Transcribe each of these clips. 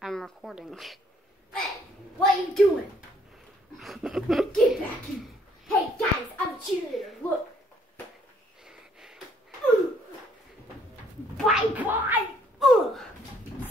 I'm recording. Hey, what are you doing? Get back in. Hey guys, I'm a cheerleader. Look. Bye bye. Ugh.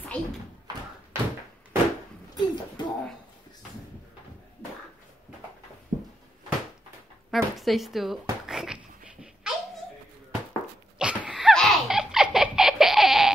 Psych. These balls. Maverick, stay still. Hey,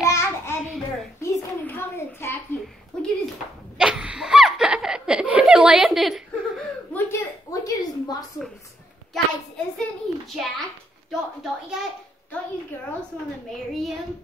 bad editor. He's gonna come and attack you. Look at his. It landed. look at look at his muscles, guys. Isn't he jacked? Don't don't you guys don't you girls want to marry him?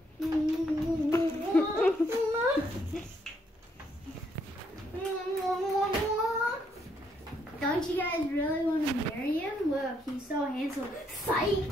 Don't you guys really want to marry him? Look, he's so handsome. Sight.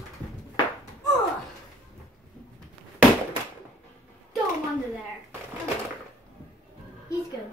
Ugh. Throw him under there. He's good.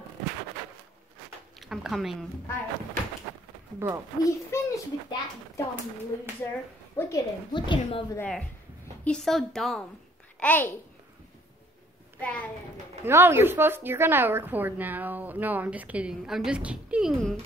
I'm coming, Alright. bro. We finished with that dumb loser. Look at him. Look at him over there. He's so dumb. Hey. Bad editor. No, you're supposed. You're gonna record now. No, I'm just kidding. I'm just kidding,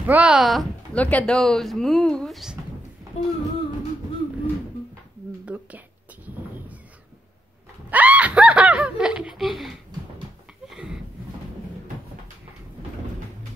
bruh. Look at those moves. Look at these.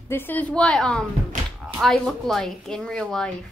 This is what um I look like in real life.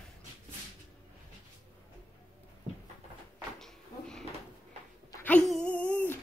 Hi.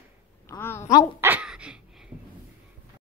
Oh.